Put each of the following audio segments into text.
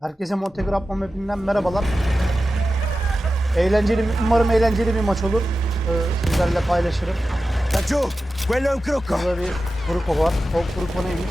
Herkese Monte Grappa Map'inden merhabalar. Eğlenceli, umarım eğlenceli bir maç olur. Ee, sizlerle paylaşırım. Laggiù, quello è un crocco. Burada bir Fruko var. O Fruko neymiş?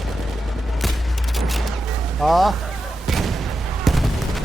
Aa.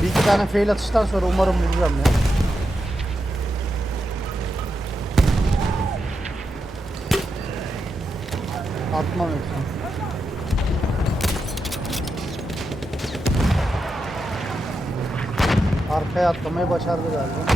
Bir iki tane fail atıştan sonra umarım vuracağım ya. Atmam hepsini. Arkaya atlamayı başardı galiba.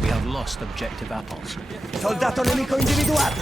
We have lost objective apples. Soldato nemico individuato.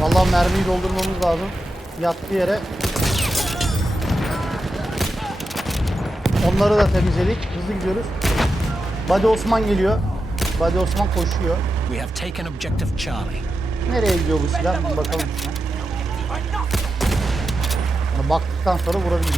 Vallahi mermiyi doldurmamız lazım. Yattığı yere. Onları da temizledik. Hızlı gidiyoruz. Badi Osman geliyor. Badi Osman koşuyor. We have taken objective Charlie. Nereye gidiyor bu silah? Bir bakalım. Yani baktıktan sonra vurabiliriz.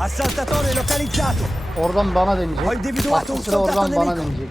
Assaltatore localizzato. Oradan bana deneyecek. Aklı sıra oradan bana deneyecek.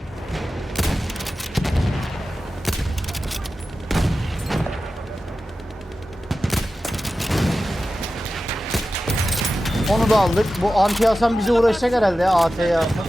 Onu da aldık. Bu anti Hasan bize uğraşacak herhalde ya Hasan.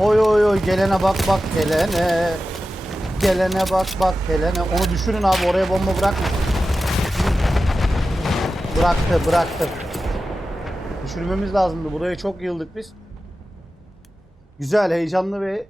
Oy oy oy gelene bak bak gelene. Gelene bak bak gelene. Onu düşürün abi oraya bomba bırakma. Bıraktı bıraktı. Düşürmemiz lazımdı. Buraya çok yıldık biz. Güzel, heyecanlı ve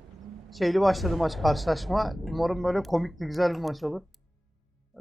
şeyli başladı maç karşılaşma. Umarım böyle komik ve güzel bir maç olur.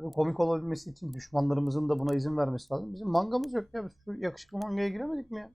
Komik olabilmesi için düşmanlarımızın da buna izin vermesi lazım. Bizim mangamız yok ya. Biz şu yakışıklı mangaya giremedik mi ya?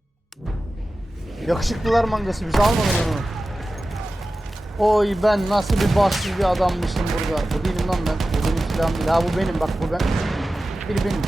Yakışıklılar mangası biz almadık onu. Oy ben nasıl bir bahtsız bir adammışım burada. Bu değilim lan ben. Bu benim silahım değil. Ha bu benim bak bu ben. Biri benim.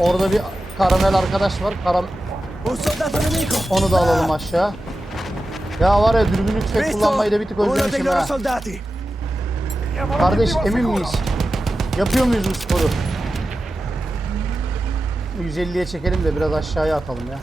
Orada bir karamel arkadaş var. Karam onu da alalım aşağı. Ya var ya dürbünlük tüfek Visto kullanmayı da bir tık özlemişim ha. Kardeş emin miyiz? Yapıyor muyuz bu sporu? 150'ye çekelim de biraz aşağıya atalım ya.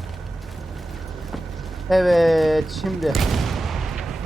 Evet şimdi.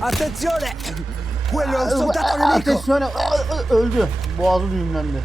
Attenzione. Quello è un soldato nemico. Ateşhane öldü. Boğazı düğümlendi.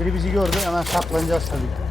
Biri bizi gördü hemen saklanacağız tabii.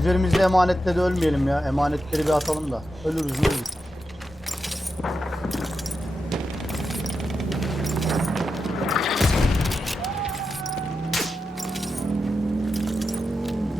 Üzerimizde emanetle de ölmeyelim ya. Emanetleri bir atalım da. Ölürüz olur.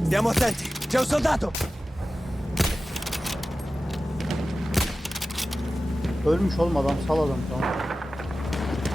Stiamo attenti. C'è un soldato. Ölmüş oğlum adam. Sal adam tamam.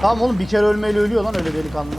Tamam oğlum bir kere ölmeyle ölüyor lan öyle delikanlı.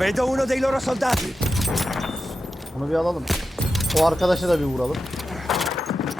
Vedo uno dei loro soldati. Bunu bir alalım. O arkadaşa da bir vuralım.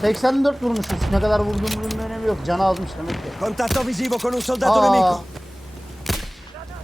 84 vurmuşuz. Ne kadar vurduğumuzun bir önemi yok. Canı azmış demek ki. Contatto visivo con un soldato nemico.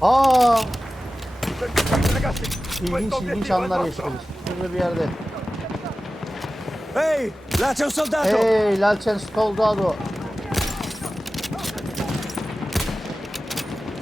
Aa. İlginç ilginç anlar yaşıyoruz. Şurada bir yerde. Ehi, là c'è un soldato. Hey Lalçen Soldado.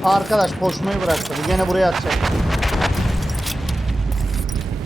Arkadaş koşmayı bıraktı. Gene buraya atacak.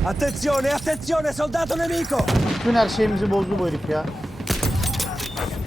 Attenzione, attenzione, soldato nemico. Bütün her şeyimizi bozdu bu herif ya.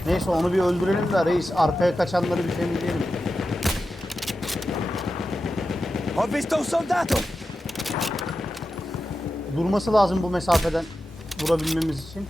Neyse onu bir öldürelim de reis arkaya kaçanları bir temizleyelim. Ho visto un soldato. Durması lazım bu mesafeden vurabilmemiz için.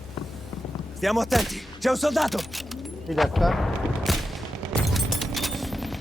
Stiamo attenti. C'è un soldato. Bir dakika.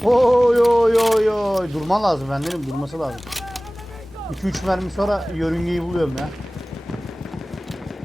Oy oy oy oy. Durman lazım bendenim durması lazım. 2-3 mermi sonra yörüngeyi buluyorum ya.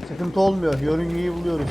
Sıkıntı olmuyor. Yörüngeyi buluyoruz.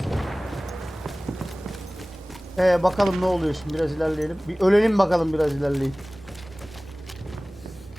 Ee, bakalım ne oluyor şimdi biraz ilerleyelim. Bir ölelim bakalım biraz ilerleyip.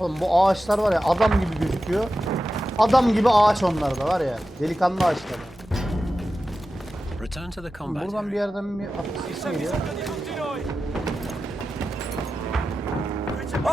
Oğlum bu ağaçlar var ya adam gibi gözüküyor. Adam gibi ağaç onlar da var ya. Delikanlı ağaçlar. Return to the combat Buradan bir yerden bir atış geliyor.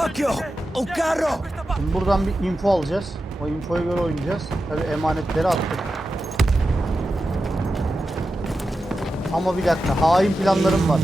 Occhio, un carro. Şimdi buradan bir info alacağız. O infoya göre oynayacağız. Tabi emanetleri attık. Ama bir dakika hain planlarım var.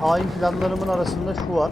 Hain planlarımın arasında şu var.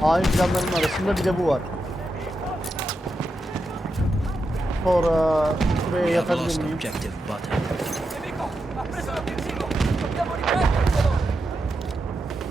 Hain planlarımın arasında bir de bu var. Sonra buraya yatabilir miyim?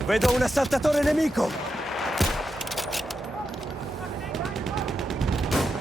Vedo un assaltatore nemico!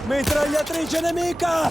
Mitragliatrice nemica!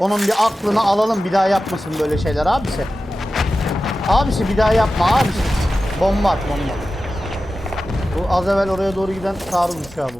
Onun bir aklını alalım bir daha yapmasın böyle şeyler abisi. Abisi bir daha yapma abisi. Bomba at bomba. Az evvel oraya doğru giden taarruz uçağı bu.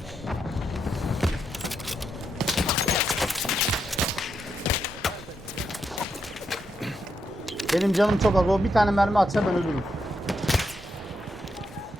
Benim canım çok az. O bir tane mermi atsa ben ölürüm.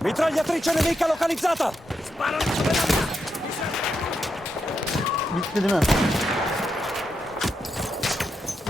Mitragliatrice nemica localizzata! Bitti değil mi?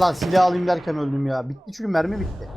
Lan silah alayım derken öldüm ya. Bitti çünkü mermi bitti.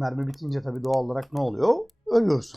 Mermi bitince tabii doğal olarak ne oluyor? Ölüyoruz.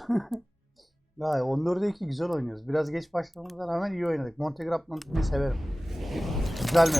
Vay 14'e 2 güzel oynuyoruz. Biraz geç başlamamıza rağmen iyi oynadık. Montegrap'ı severim. Güzel mi?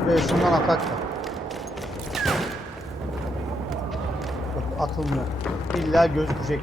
Şuraya şundan atak da. Atılmıyor. İlla gözükecek.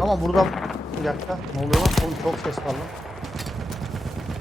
Ama buradan bir dakika ne oluyor lan? Oğlum çok ses var lan.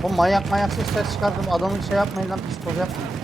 Oğlum manyak manyak sesler çıkardım. Adamın şey yapmayın lan psikoz yapmayın.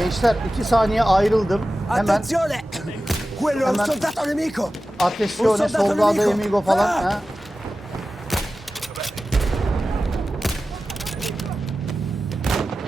Gençler 2 saniye ayrıldım. Hemen Attenzione! Quello è un Hemen- soldato nemico! Un soldato Soldado nemico. Amigo falan. Ah! Ha.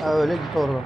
Ha, öyle git oradan.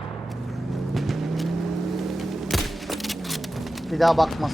Bir daha bakmaz.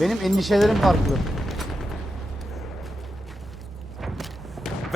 Benim endişelerim farklı.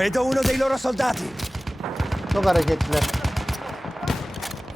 Vedo uno dei loro soldati! Çok hareketliler.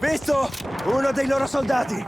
Visto! Uno dei loro soldati!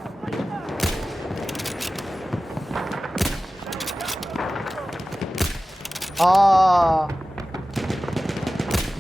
Aa.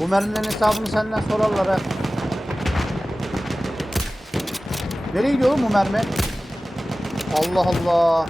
Bu mermilerin hesabını senden sorarlar ha. Nereye gidiyor oğlum bu mermi? Allah Allah.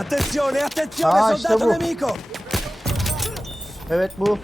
Attenzione, attenzione, Ah, soldato stavo- nemico! Evet bu.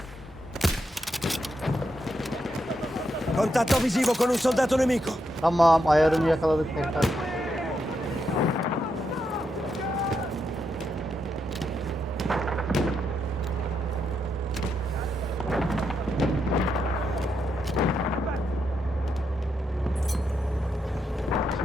Contatto visivo con un soldato nemico! Tamam ayarını yakaladık tekrar.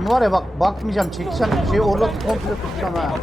Şimdi var ya bak bakmayacağım çekeceğim şeyi orada komple tutacağım ha.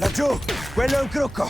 Laggiù! Quello è un crocco!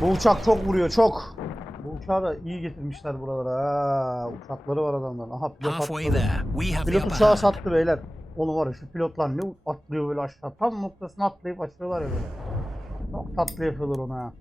Bu uçak çok vuruyor çok. Uçağı da iyi getirmişler buralara. Ha, uçakları var adamların. Aha pilot the Pilot uçağı sattı beyler. Oğlum var ya şu pilotlar ne atlıyor böyle aşağı. Tam noktasına atlayıp açıyorlar ya böyle. Çok tatlı yapıyorlar onu ha.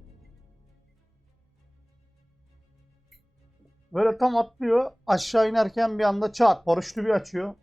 Böyle tam atlıyor. Aşağı inerken bir anda çat paraşütü bir açıyor.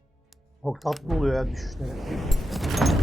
Çok tatlı oluyor ya düşüşleri.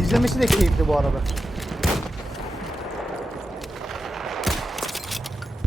İzlemesi de keyifli bu arada.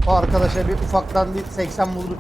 O arkadaşa bir ufaktan bir 80 vurduk.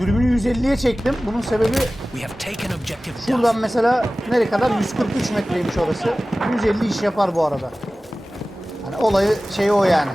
Dürbünü 150'ye çektim. Bunun sebebi şuradan mesela nereye kadar 143 metreymiş orası. 150 iş yapar bu arada. Hani olayı şey o yani.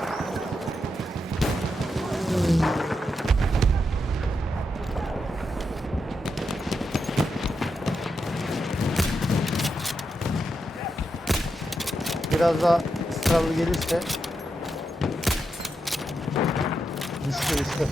Biraz daha ısrarlı gelirse düştü düştü.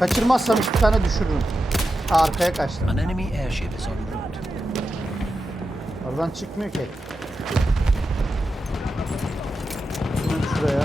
Kaçırmazsam iki tane düşürürüm. Arkaya kaçtı. An enemy airship is en route. Oradan çıkmıyor ki. Bunu şuraya.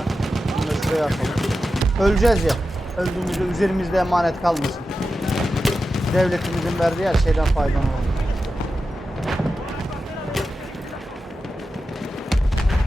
Bunu da şuraya atalım. Öleceğiz ya. Öldüğümüzde üzerimizde emanet kalmasın. Devletimizin verdiği her şeyden faydalanalım.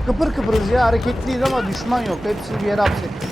Kıpır kıpırız ya hareketliyiz ama düşman yok. Hepsini bir yere hapsettik.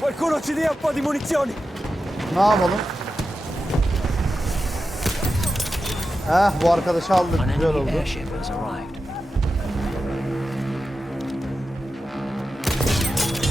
Qualcuno ci dia un po' di munizioni! Ne yapalım? Heh bu arkadaşı aldık. Güzel oldu.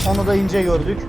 Onu da ince gördük.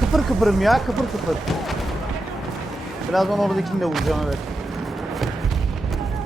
Kıpır kıpırım ya, kıpır kıpır. Birazdan oradakini de vuracağım evet.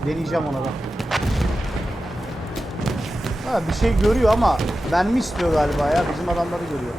Deneyeceğim ona da. Ha, bir şey görüyor ama mermi istiyor galiba ya. Bizim adamları görüyor.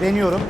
Deniyorum.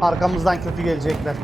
Arkamızdan kötü gelecekler.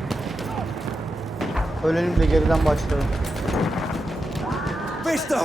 Ölelim de geriden başlayalım. Visto!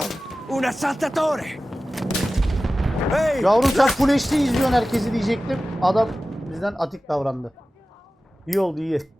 Un assaltatore! Ehi! Yavrum sen Full HD izliyorsun herkesi diyecektim. Adam bizden atik davrandı. İyi oldu iyi.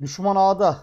Düşman A'da.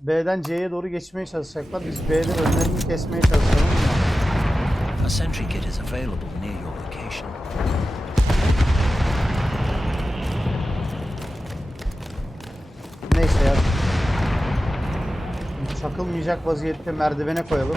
B'den C'ye doğru geçmeye çalışacaklar. Biz B'de önlerini kesmeye çalışalım. A sentry kit is available near your location. Neyse ya. Çakılmayacak vaziyette merdivene koyalım.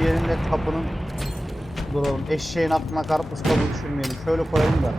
Diğerinde kapının duralım. Eşeğin aklına karpuz kabuğu düşürmeyelim. Şöyle koyalım da.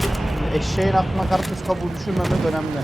Şimdi Eşeğin aklına karpuz kabuğu düşürmemek önemli.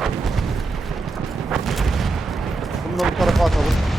Bunu da bu tarafa atalım.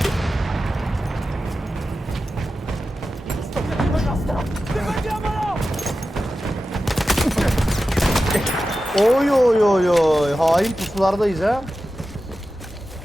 Oy oy oy oy. Hain pusulardayız ha.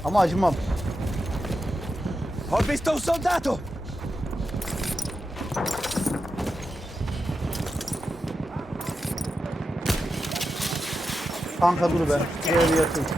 Ama acımam. Ho visto un soldato! Kanka dur be. Şuraya bir yatayım.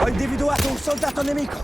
Ho individuato un soldato nemico!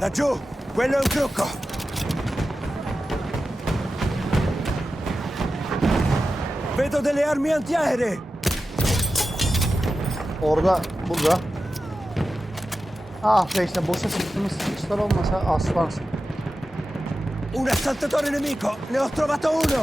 Laggiù! Quello è un crocco! Vedo delle armi antiaeree! Orada, burada. Ah be işte boşa sıktığımız sıkışlar olmasa aslansın. Un assaltatore nemico! Ne ho trovato uno!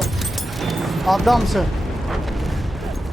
Adamsın.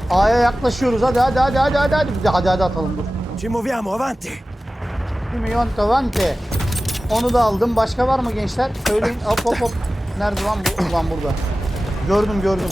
A'ya yaklaşıyoruz. Hadi hadi hadi hadi hadi hadi. Hadi hadi atalım dur. Ci muoviamo, avanti! Milyon Tavante. Onu da aldım. Başka var mı gençler? Söyleyin. Hop hop hop. Nerede lan bu? Ulan burada. Gördüm gördüm.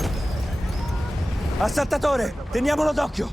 Assaltatore! Teniamolo d'occhio!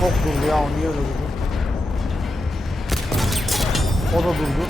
Çok durdu ya. O niye öyle durdu? O da durdu.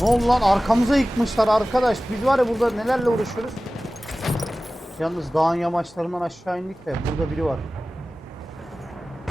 Ne oldu lan? Arkamıza yıkmışlar arkadaş. Biz var ya burada nelerle uğraşıyoruz. Yalnız dağın yamaçlarından aşağı indik de burada biri var.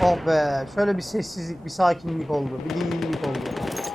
Oh be. Şöyle bir sessizlik, bir sakinlik oldu. Bir dinginlik oldu.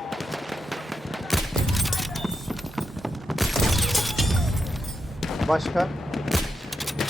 Başka?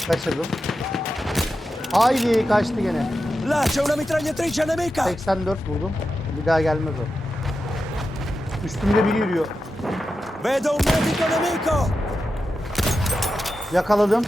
Kaçırdım. Haydi kaçtı gene. Là c'è una mitragliatrice nemica! 84 vurdum. Bir daha gelmez o. Üstümde biri yürüyor. Vedo un medico nemico! Yakaladım.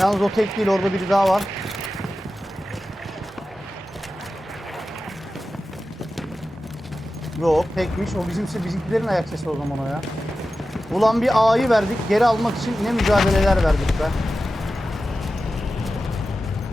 Yalnız o tek değil orada biri daha var. Yok tekmiş. O bizimse bizimkilerin ayak sesi o zaman o ya. Ulan bir A'yı verdik. Geri almak için ne mücadeleler verdik be.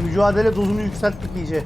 Mücadele dozunu yükselttik iyice.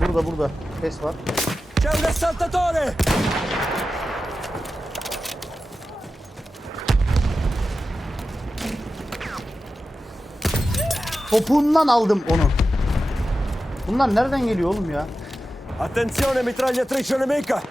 Burada burada. Ses var. C'è un assaltatore! Topuğundan aldım onu. Bunlar nereden geliyor oğlum ya? Attenzione, mitragliatrice nemica!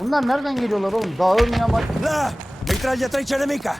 Bunlar nereden geliyorlar oğlum? Dağın yamaç. Là! Mitragliatrice nemica!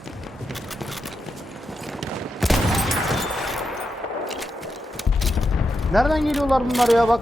Nereden geliyorlar bunlar ya bak.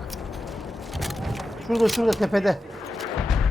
Şurada şurada tepede.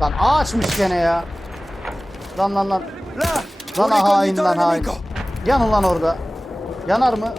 Lan ağaçmış gene ya. Lan lan lan. Là! Lan hain lan hain. Yan lan orada. Yanar mı?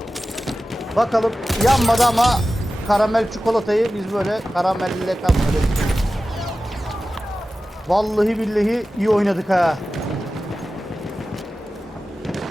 Bakalım yanmadı ama karamel çikolatayı biz böyle karamelle kapmadık. Vallahi billahi iyi oynadık ha.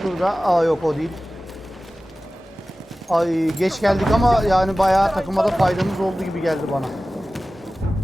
Şurada aa yok o değil. Ay geç geldik ama yani bayağı takıma da faydamız oldu gibi geldi bana.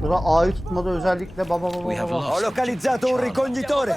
Şurada A'yı tutmada özellikle baba baba baba. Ho localizzato un ricognitore!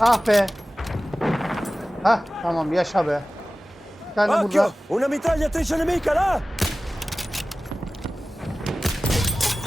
Ah be. Hah tamam yaşa be. Bir tane burada. Una mitragliatrice nemica là!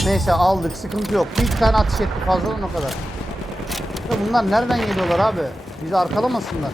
Neyse aldık sıkıntı yok. Bir tane ateş etti fazladan o kadar. Ya bunlar nereden geliyorlar abi? Bizi arkalamasınlar.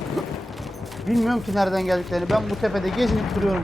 Bilmiyorum ki nereden geldiklerini. Ben bu tepede gezinip duruyorum.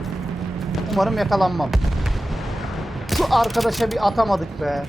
Umarım yakalanmam. Şu arkadaşa bir atamadık be.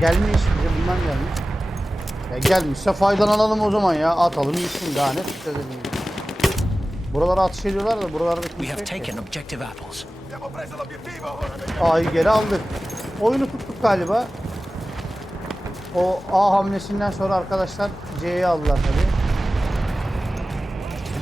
Gelmiş bize bundan gelmiş. Ya gelmişse faydalanalım o zaman ya. Atalım gitsin daha ne gibi. Buralara atış ediyorlar da buralarda kimse yok ki. taken objective apples. A'yı geri aldık. Oyunu tuttuk galiba. O A hamlesinden sonra arkadaşlar C'ye aldılar tabii.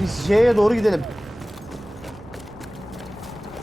Biz C'ye doğru gidelim.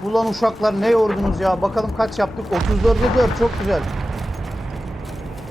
Ulan uşaklar ne yordunuz ya. Bakalım kaç yaptık. 34'e 4 çok güzel.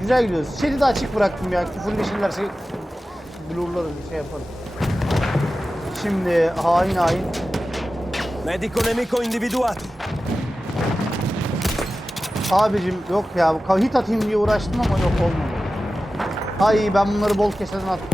Güzel gidiyoruz. De açık bıraktım ya. Küfürleşirlerse blurlarız bir şey yaparız. Şimdi hain hain. Medico nemico individuato! Abicim yok ya bu hit atayım diye uğraştım ama yok olmadı. Ay ben bunları bol keseden attım.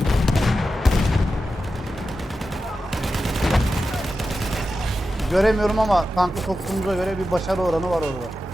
Göremiyorum ama tankı soktuğumuza göre bir başarı oranı var orada.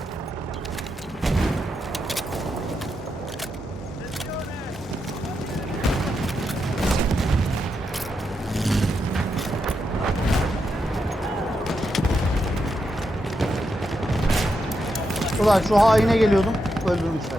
Ulan şu haine geliyordum, öldürmüşler.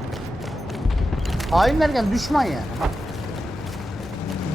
Hain derken düşman yani. Ha.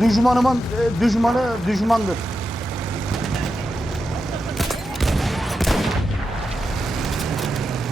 Düşmanımın e, düşmanı düşmandır.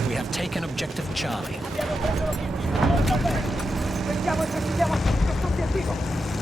We have taken objective Charlie.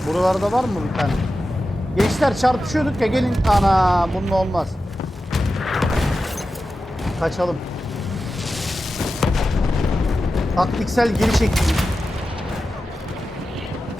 Buralarda var mı bir tane? Gençler çarpışıyorduk ya gelin. Ana bunun olmaz. Kaçalım. Taktiksel geri çekildik.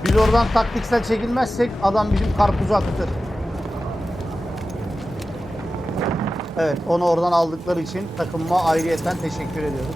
Biz oradan taktiksel çekilmezsek adam bizim karpuzu akıtır. Evet onu oradan aldıkları için takımıma ayrıyeten teşekkür ediyorum.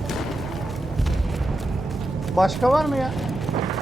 Başka var mı ya?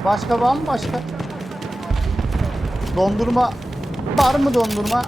Başka var mı başka? Dondurma var mı dondurma?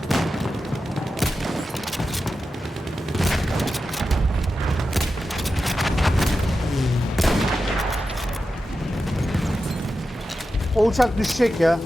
O uçak düşecek ya.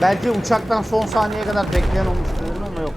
Belki uçaktan son saniyeye kadar bekleyen olmuştur dedim ama yok.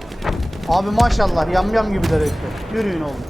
Abi maşallah yamyam gibiler hepsi. Yürüyün oğlum.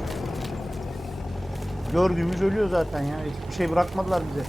Gördüğümüz ölüyor zaten ya. Hiçbir şey bırakmadılar bize.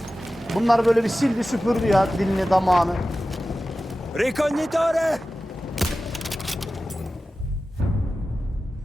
Bunlar böyle bir sildi süpürdü ya dilini damağını. Ricognitore!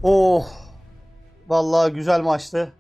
Oh. Vallahi güzel maçtı.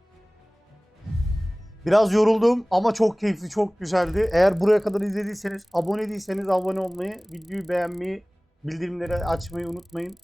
Biraz yoruldum ama çok keyifli, çok güzeldi. Eğer buraya kadar izlediyseniz, abone değilseniz abone olmayı, videoyu beğenmeyi, bildirimleri açmayı unutmayın.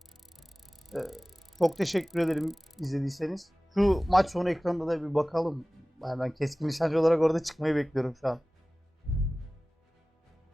Ee, çok teşekkür ederim izlediyseniz. Şu maç sonu ekranında da bir bakalım. Yani ben keskin nişancı olarak orada çıkmayı bekliyorum şu an.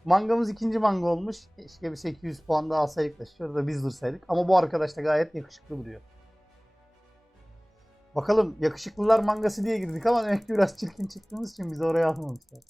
Mangamız ikinci manga olmuş. Keşke bir 800 puan daha alsaydık da şurada biz dursaydık. Ama bu arkadaş da gayet yakışıklı duruyor. Bakalım yakışıklılar mangası diye girdik ama demek ki biraz çirkin çıktığımız için bizi oraya almamışlar.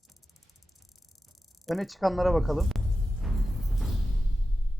Öne çıkanlara bakalım.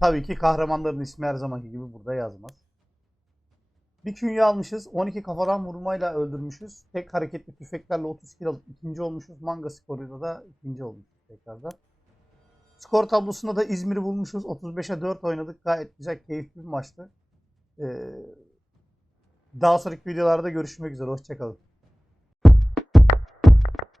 Tabii ki kahramanların ismi her zamanki gibi burada yazmaz. Bir künye almışız. 12 kafadan vurmayla öldürmüşüz. Tek hareketli tüfeklerle 30 kill alıp ikinci olmuşuz. Manga skoruyla da ikinci olmuşuz tekrardan. Skor tablosunda da İzmir'i bulmuşuz. 35'e 4 oynadık. Gayet güzel, keyifli bir maçtı. Ee, daha sonraki videolarda görüşmek üzere. Hoşçakalın.